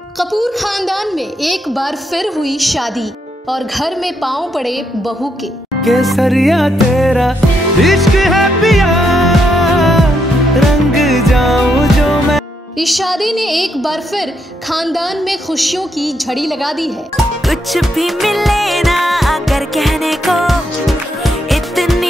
कपूर खानदान में एक बार फिर हुई शादी और घर में पाँव पड़े बहू के। केसरिया तेरा इश्क है पिया रंग जाऊँ जो मैं। इस शादी ने एक बार फिर खानदान में खुशियों की झड़ी लगा दी है। कुछ भी मिले ना अगर कहने को इतनी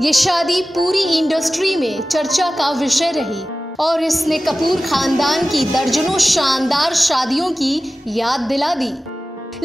ये शादी पूरी इंडस्ट्री में चर्चा का विषय रही और इसने कपूर खानदान की दर्जनों शानदार शादियों की याद दिला दी।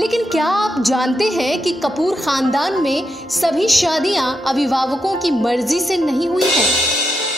लेकिन क्या आप जानते हैं कि कपूर खानदान में सभी शादियाँ अभिभावकों की मर्ज़ी से नहीं हुई हैं?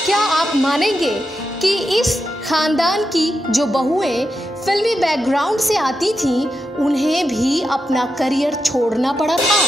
क्या आप मानेंगे कि इस खानदान की जो बहुएँ फिल्मी बैकग्राउंड से आती थीं, उन्हें भी अपना करियर छोड़ना पड़ा था?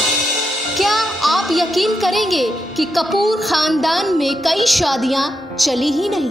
क्या आप यकीन करेंगे कि कपूर खानदान में कई शादियाँ चली ही नहीं?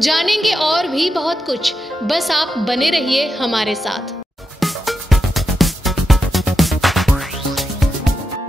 जानेंगे और भी बहुत कुछ। बस आप बने रहिए हमारे साथ।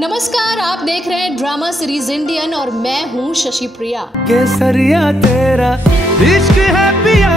नमस्कार आप देख रहे हैं ड्रामा सीरीज़ इंडियन और मैं हूँ शशि प्रिया। केसरिया तेरा इश्क है पिया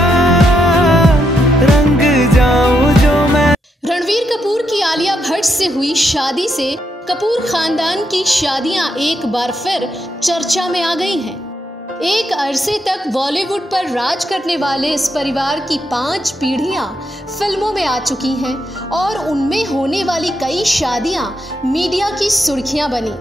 रंग जाऊँ जो मैं रणवीर कपूर की आलिया भट्ट से हुई शादी से कपूर खानदान की शादियाँ एक बार फिर चर्चा में आ गई हैं। एक अरसे तक बॉलीवुड पर राज करने वाले इस परिवार की पाँच पीढ़ियाँ फ़िल्मों में आ चुकी हैं और उनमें होने वाली कई शादियाँ मीडिया की सुर्खियाँ बनी।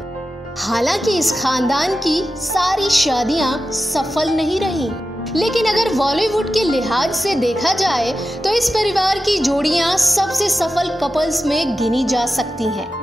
हालाँकि इस खानदान की सारी शादियाँ सफल नहीं रहीं। लेकिन अगर बॉलीवुड के लिहाज से देखा जाए तो इस परिवार की जोड़ियाँ सबसे सफल कपल्स में गिनी जा सकती हैं।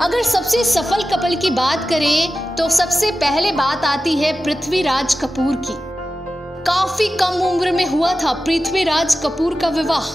अगर सबसे सफल कपल की बात करें तो सबसे पहले बात आती है पृथ्वीराज कपूर की। काफ़ी कम उम्र में हुआ था पृथ्वीराज कपूर का विवाह।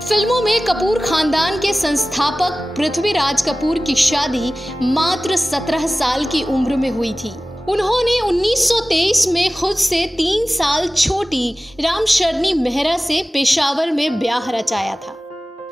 फ़िल्मों में कपूर खानदान के संस्थापक पृथ्वीराज कपूर की शादी मात्र 17 साल की उम्र में हुई थी। उन्होंने 1923 में खुद से तीन साल छोटी रामशरणी मेहरा से पेशावर में ब्याह रचाया था।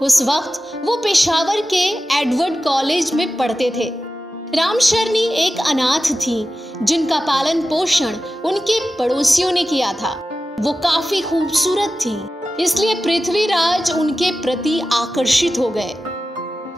उस वक्त वो पेशावर के एडवर्ड कॉलेज में पढ़ते थे। रामशरणी एक अनाथ थी, जिनका पालन पोषण उनके पड़ोसियों ने किया था। वो काफ़ी खूबसूरत थी, इसलिए पृथ्वीराज उनके प्रति आकर्षित हो गए।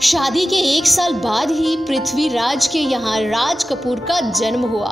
शादी के एक साल बाद ही पृथ्वीराज के यहाँ राज कपूर का जन्म हुआ।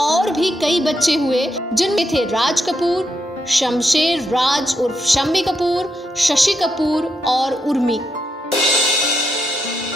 और भी कई बच्चे हुए, जिनमें थे राज कपूर शमशेर राज उर्फ़ शम्मी कपूर, शशि कपूर और उर्मी।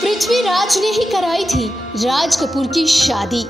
पृथ्वीराज ने ही कराई थी राज कपूर की शादी।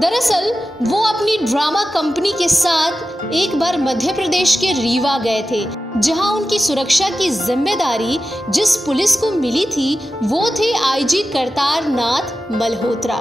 दरअसल, वो अपनी ड्रामा कंपनी के साथ एक बार मध्य प्रदेश के रीवा गए थे, जहाँ उनकी सुरक्षा की ज़िम्मेदारी जिस पुलिस को मिली थी, वो थे आईजी करतार नाथ मल्होत्रा।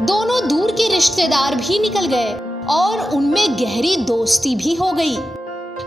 दोनों दूर के रिश्तेदार भी निकल गए। और उनमें गहरी दोस्ती भी हो गई।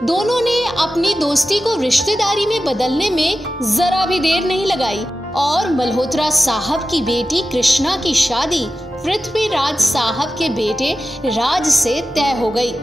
दोनों ने अपनी दोस्ती को रिश्तेदारी में बदलने में जरा भी देर नहीं लगाई और मल्होत्रा साहब की बेटी कृष्णा की शादी पृथ्वीराज साहब के बेटे राज से तय हो गई।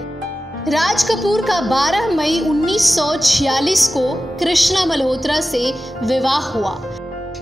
राज कपूर का 12 मई 1946 को कृष्णा मल्होत्रा से विवाह हुआ।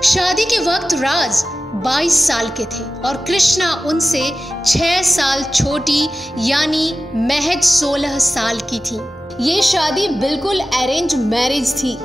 शादी के वक्त राज 22 साल के थे और कृष्णा उनसे 6 साल छोटी, यानी महज 16 साल की थी। ये शादी बिल्कुल अरेंज मैरिज थी।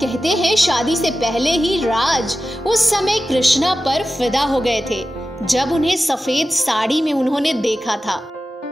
कहते हैं शादी से पहले ही राज उस समय कृष्णा पर फिदा हो गए थे, जब उन्हें सफ़ेद साड़ी में उन्होंने देखा था।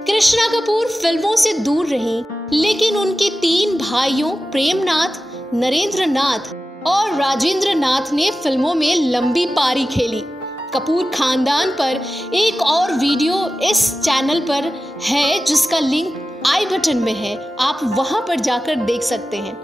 कृष्णा कपूर फ़िल्मों से दूर रही, लेकिन उनके तीन भाइयों प्रेमनाथ नरेंद्र नाथ और राजेंद्र नाथ ने फ़िल्मों में लंबी पारी खेली। कपूर खानदान पर एक और वीडियो इस चैनल पर है, जिसका लिंक आई बटन में है। आप वहाँ पर जाकर देख सकते हैं।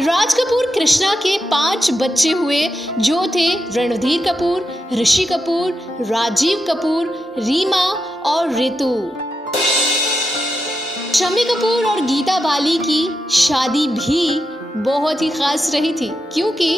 राज कपूर कृष्णा के पाँच बच्चे हुए, जो थे रणधीर कपूर, ऋषि कपूर, राजीव कपूर, रीमा और रितु। शमी कपूर और गीता बाली की शादी भी बहुत ही खास रही थी, क्योंकि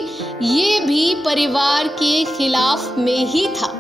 ये भी परिवार के खिलाफ में ही था।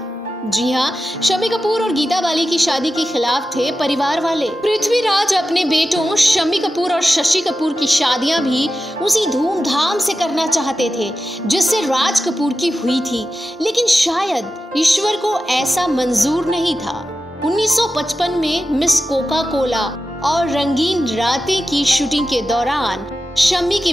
जी हाँ शमी कपूर और गीता बाली की शादी के खिलाफ थे परिवार वाले। पृथ्वीराज अपने बेटों शमी कपूर और शशि कपूर की शादियाँ भी उसी धूमधाम से करना चाहते थे, जिससे राज कपूर की हुई थी। लेकिन शायद ईश्वर को ऐसा मंजूर नहीं था। 1955 में मिस कोका कोला और रंगीन रातें की शूटिंग के दौरान शम्मी की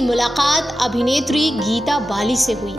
मुलाकात अभिनेत्री गीता बाली से हुई।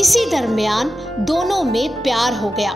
इसी दरमियान दोनों में प्यार हो गया।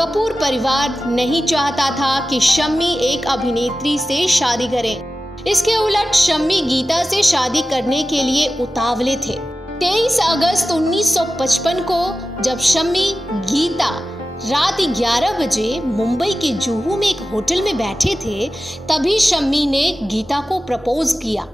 कपूर परिवार नहीं चाहता था कि शम्मी एक अभिनेत्री से शादी करे। इसके उलट शम्मी गीता से शादी करने के लिए उतावले थे। 23 अगस्त 1955 को जब शम्मी गीता रात 11 बजे मुंबई के जुहू में एक होटल में बैठे थे, तभी शम्मी ने गीता को प्रपोज किया।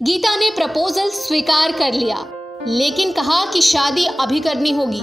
गीता ने प्रपोजल स्वीकार कर लिया, लेकिन कहा कि शादी अभी करनी होगी।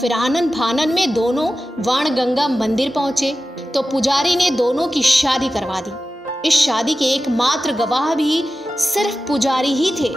फिर आनंद फानन में दोनों वाण गंगा मंदिर पहुँचे तो पुजारी ने दोनों की शादी करवा दी। इस शादी के एकमात्र गवाह भी सिर्फ़ पुजारी ही थे।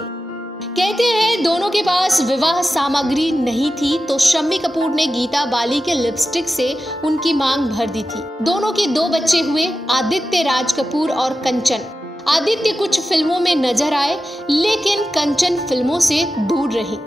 कहते हैं, दोनों के पास विवाह सामग्री नहीं थी तो शम्मी कपूर ने गीता बाली के लिपस्टिक से उनकी मांग भर दी थी। दोनों के दो बच्चे हुए, आदित्य राज कपूर और कंचन। आदित्य कुछ फ़िल्मों में नज़र आए, लेकिन कंचन फ़िल्मों से दूर रही।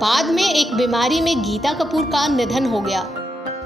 बाद में एक बीमारी में गीता कपूर का निधन हो गया।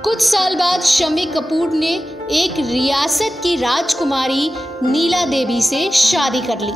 कुछ साल बाद शमी कपूर ने एक रियासत की राजकुमारी नीला देवी से शादी कर ली।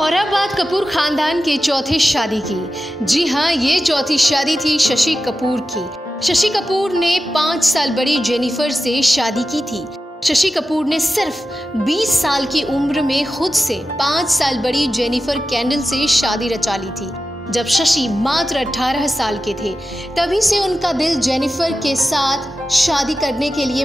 और अब बात कपूर खानदान की चौथी शादी की। जी हाँ ये चौथी शादी थी शशि कपूर की। शशि कपूर ने पाँच साल बड़ी जेनिफर से शादी की थी। शशि कपूर ने सिर्फ़ 20 साल की उम्र में खुद से पाँच साल बड़ी जेनिफर कैंडल से शादी रचा ली थी। जब शशि मात्र 18 साल के थे तभी से उनका दिल जेनिफर के साथ शादी करने के लिए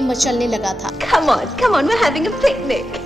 मचलने लगा था। Come on, come on, we're having a picnic.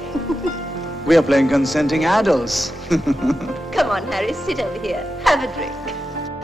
We are playing consenting adults. Come on, Harry, sit over here. Have a drink.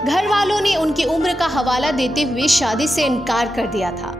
घर वालों ने उनकी उम्र का हवाला देते हुए शादी से इनकार कर दिया था।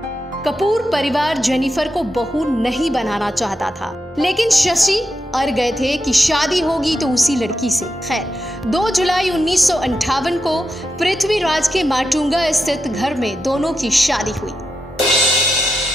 कपूर परिवार जेनिफर को बहू नहीं बनाना चाहता था। लेकिन शशि अर गए थे कि शादी होगी तो उसी लड़की से। खैर 2 जुलाई उन्नीस को पृथ्वीराज के माटुंगा स्थित घर में दोनों की शादी हुई।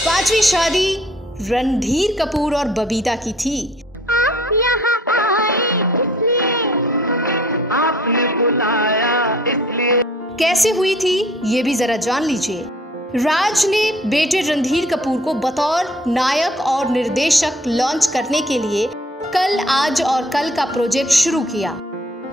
पांचवी शादी रणधीर कपूर और बबीता की थी। आपने बुलाया इसलिए कैसे हुई थी ये भी जरा जान लीजिए। राज ने बेटे रणधीर कपूर को बतौर नायक और निर्देशक लॉन्च करने के लिए कल आज और कल का प्रोजेक्ट शुरू किया।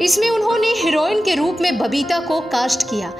इसमें उन्होंने हीरोइन के रूप में बबीता को कास्ट किया।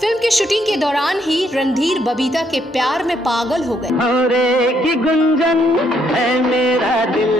फ़िल्म की शूटिंग के दौरान ही रणधीर बबीता के प्यार में पागल हो गए। की गुंजन है मेरा दिल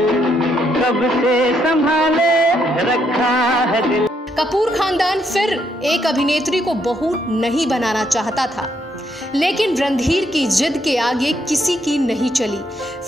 कब से संभाले रखा है दिल। कपूर खानदान फिर एक अभिनेत्री को बहू नहीं बनाना चाहता था। लेकिन रणधीर की जिद के आगे किसी की नहीं चली।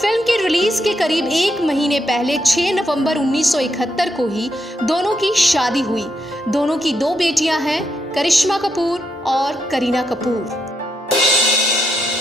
फ़िल्म के रिलीज़ के करीब एक महीने पहले 6 नवंबर 1971 को ही दोनों की शादी हुई। दोनों की दो बेटियाँ हैं, करिश्मा कपूर और करीना कपूर।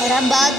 और अब बात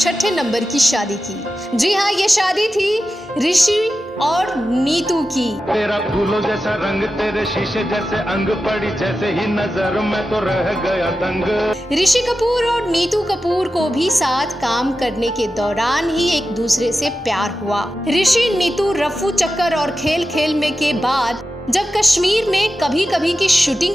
छठे नंबर की शादी की। जी हाँ ये शादी थी ऋषि और नीतू की। तेरा फूलों जैसा रंग तेरे शीशे जैसे अंग पड़ी जैसे ही नज़र में तो रह गया दंग ऋषि कपूर और नीतू कपूर को भी साथ काम करने के दौरान ही एक दूसरे से प्यार हुआ। ऋषि नीतू रफू चक्कर और खेल खेल में के बाद जब कश्मीर में कभी कभी की शूटिंग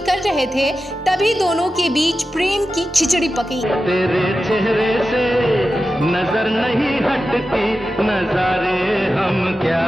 कर रहे थे तभी दोनों के बीच प्रेम की खिचड़ी पकी। तेरे चेहरे से नज़र नहीं हटती, नजारे हम क्या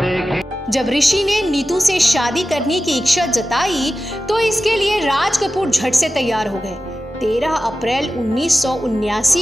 देखें? जब ऋषि ने नीतू से शादी करने की इच्छा जताई तो इसके लिए राज कपूर झट से तैयार हो गए। 13 अप्रैल उन्नीस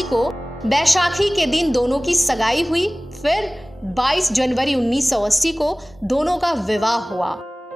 को बैशाखी के दिन दोनों की सगाई हुई, फिर 22 जनवरी 1980 को दोनों का विवाह हुआ।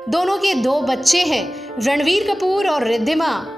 दोनों के दो बच्चे हैं, रणवीर कपूर और रिद्धिमा।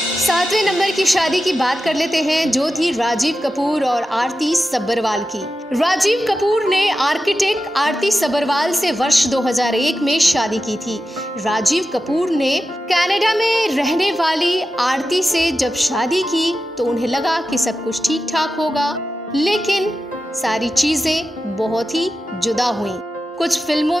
सातवें नंबर की शादी की बात कर लेते हैं, जो थी राजीव कपूर और आरती सब्बरवाल की। राजीव कपूर ने आर्किटेक्ट आरती सब्बरवाल से वर्ष 2001 में शादी की थी। राजीव कपूर ने कनाडा में रहने वाली आरती से जब शादी की तो उन्हें लगा कि सब कुछ ठीक ठाक होगा। लेकिन सारी चीज़ें बहुत ही जुदा हुई। कुछ फ़िल्मों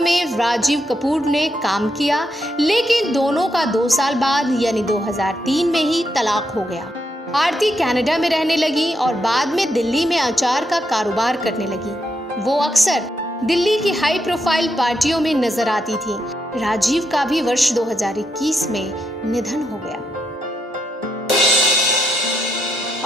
में राजीव कपूर ने काम किया, लेकिन दोनों का दो साल बाद, यानी 2003 में ही तलाक हो गया। आरती कनाडा में रहने लगी और बाद में दिल्ली में अचार का कारोबार करने लगी। वो अक्सर दिल्ली की हाई प्रोफ़ाइल पार्टियों में नज़र आती थी। राजीव का भी वर्ष 2021 में निधन हो गया।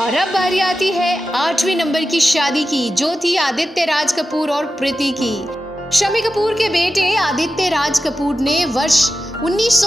और अब बारी आती है आठवीं नंबर की शादी की, जो थी आदित्य राज कपूर और प्रीति की। शमी कपूर के बेटे आदित्य राज कपूर ने वर्ष उन्नीस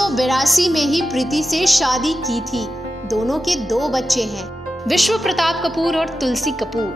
में ही प्रीति से शादी की थी। दोनों के दो बच्चे हैं, विश्व प्रताप कपूर और तुलसी कपूर।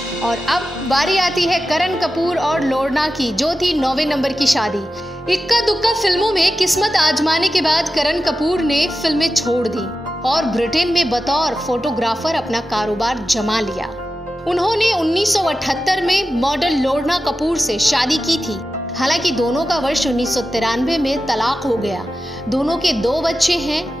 और अब बारी आती है करण कपूर और लोरना की, जो थी नौवे नंबर की शादी। इक्का दुक्का फ़िल्मों में किस्मत आजमाने के बाद करण कपूर ने फ़िल्में छोड़ दी और ब्रिटेन में बतौर फोटोग्राफर अपना कारोबार जमा लिया। उन्होंने 1978 में मॉडल लोरना कपूर से शादी की थी। हालाँकि दोनों का वर्ष उन्नीस सौ तिरानवे में तलाक हो गया। दोनों के दो बच्चे हैं,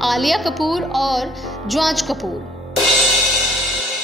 आलिया कपूर और ज्वाज कपूर।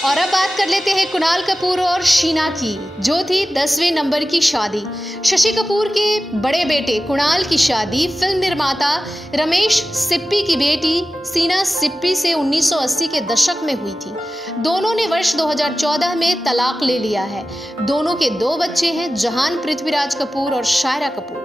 और अब बात कर लेते हैं कुणाल कपूर और शीना की, जो थी दसवें नंबर की शादी। शशि कपूर के बड़े बेटे कुणाल की शादी, फ़िल्म निर्माता रमेश सिप्पी की बेटी सीना सिप्पी से 1980 के दशक में हुई थी। दोनों ने वर्ष 2014 में तलाक ले लिया है। दोनों के दो बच्चे हैं, जहान पृथ्वीराज कपूर और शायरा कपूर।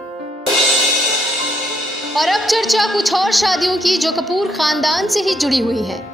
और अब चर्चा कुछ और शादियों की, जो कपूर खानदान से ही जुड़ी हुई है।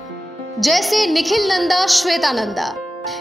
जैसे निखिल नंदा, श्वेता नंदा।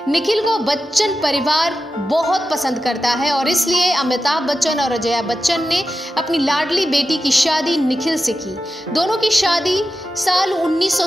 निखिल को बच्चन परिवार बहुत पसंद करता है और इसलिए अमिताभ बच्चन और अजया बच्चन ने अपनी लाडली बेटी की शादी निखिल से की। दोनों की शादी साल उन्नीस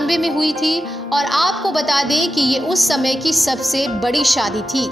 में हुई थी और आपको बता दें कि ये उस समय की सबसे बड़ी शादी थी।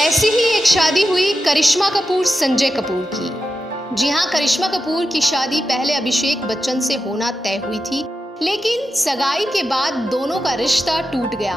ऐसी ही एक शादी हुई करिश्मा कपूर, संजय कपूर की। जी हाँ करिश्मा कपूर की शादी पहले अभिषेक बच्चन से होना तय हुई थी। लेकिन सगाई के बाद दोनों का रिश्ता टूट गया।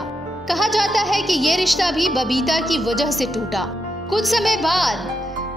कहा जाता है कि ये रिश्ता भी बबीता की वजह से टूटा। कुछ समय बाद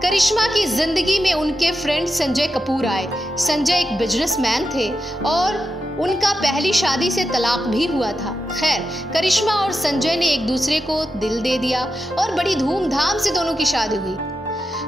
करिश्मा की ज़िंदगी में उनके फ्रेंड संजय कपूर आए। संजय एक बिजनेसमैन थे और उनका पहली शादी से तलाक भी हुआ था। खैर, करिश्मा और संजय ने एक दूसरे को दिल दे दिया और बड़ी धूमधाम से दोनों की शादी हुई।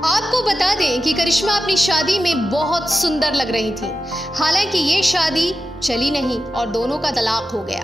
आपको बता दें कि करिश्मा अपनी शादी में बहुत सुंदर लग रही थी। हालाँकि ये शादी चली नहीं और दोनों का तलाक हो गया।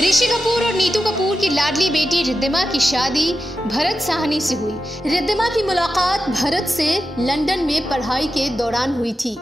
ऋषि कपूर और नीतू कपूर की लाडली बेटी रिद्धिमा की शादी भरत साहनी से हुई। रिद्धिमा की मुलाकात भरत से लंदन में पढ़ाई के दौरान हुई थी।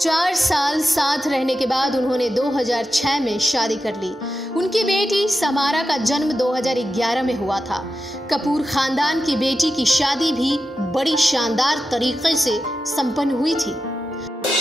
चार साल साथ रहने के बाद उन्होंने 2006 में शादी कर ली। उनकी बेटी समारा का जन्म 2011 में हुआ था। कपूर खानदान की बेटी की शादी भी बड़ी शानदार तरीके से संपन्न हुई थी।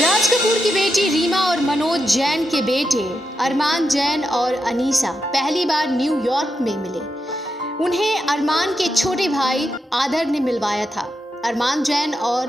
राज कपूर की बेटी रीमा और मनोज जैन के बेटे अरमान जैन और अनीसा पहली बार न्यूयॉर्क में मिले। उन्हें अरमान के छोटे भाई आदर ने मिलवाया था। अरमान जैन और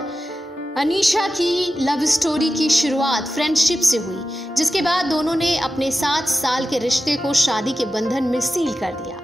अनीशा की लव स्टोरी की शुरुआत फ्रेंडशिप से हुई, जिसके बाद दोनों ने अपने सात साल के रिश्ते को शादी के बंधन में सील कर दिया।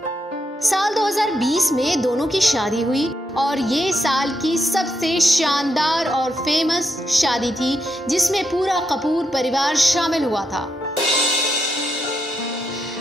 साल 2020 में दोनों की शादी हुई। और ये साल की सबसे शानदार और फ़ेमस शादी थी, जिसमें पूरा कपूर परिवार शामिल हुआ था।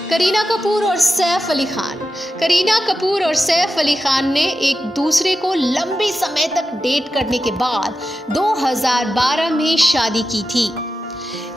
करीना कपूर और सैफ अली खान। करीना कपूर और सैफ अली खान ने एक दूसरे को लंबे समय तक डेट करने के बाद 2012 में शादी की थी।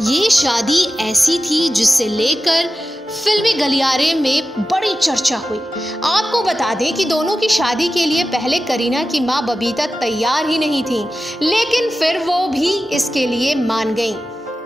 ये शादी ऐसी थी जिससे लेकर फिल्मी गलियारे में बड़ी चर्चा हुई। आपको बता दें कि दोनों की शादी के लिए पहले करीना की माँ बबीता तैयार ही नहीं थी, लेकिन फिर वो भी इसके लिए मान गई।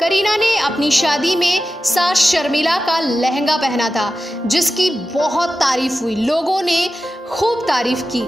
करीना ने अपनी शादी में सास शर्मिला का लहंगा पहना था, जिसकी बहुत तारीफ़ हुई। लोगों ने खूब तारीफ़ की।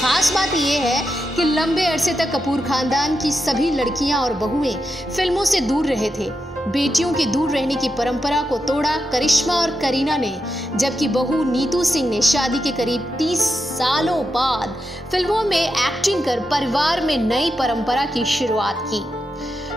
खास बात यह है कि लंबे अरसे तक कपूर खानदान की सभी लड़कियाँ और बहुएँ फ़िल्मों से दूर रहे थे। बेटियों के दूर रहने की परंपरा को तोड़ा करिश्मा और करीना ने, जबकि बहू नीतू सिंह ने शादी के करीब 30 सालों बाद फ़िल्मों में एक्टिंग कर परिवार में नई परंपरा की शुरुआत की।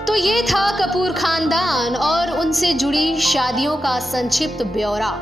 तो ये था कपूर खानदान और उनसे जुड़ी शादियों का संक्षिप्त ब्यौरा।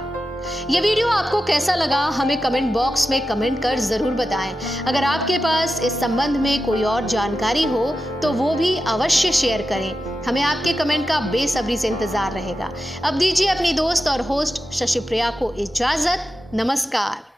ये वीडियो आपको कैसा लगा, हमें कमेंट बॉक्स में कमेंट कर ज़रूर बताएँ। अगर आपके पास इस संबंध में कोई और जानकारी हो तो वो भी अवश्य शेयर करें। हमें आपके कमेंट का बेसब्री से इंतज़ार रहेगा। अब दीजिए अपनी दोस्त और होस्ट शशि प्रिया को इजाज़त। नमस्कार।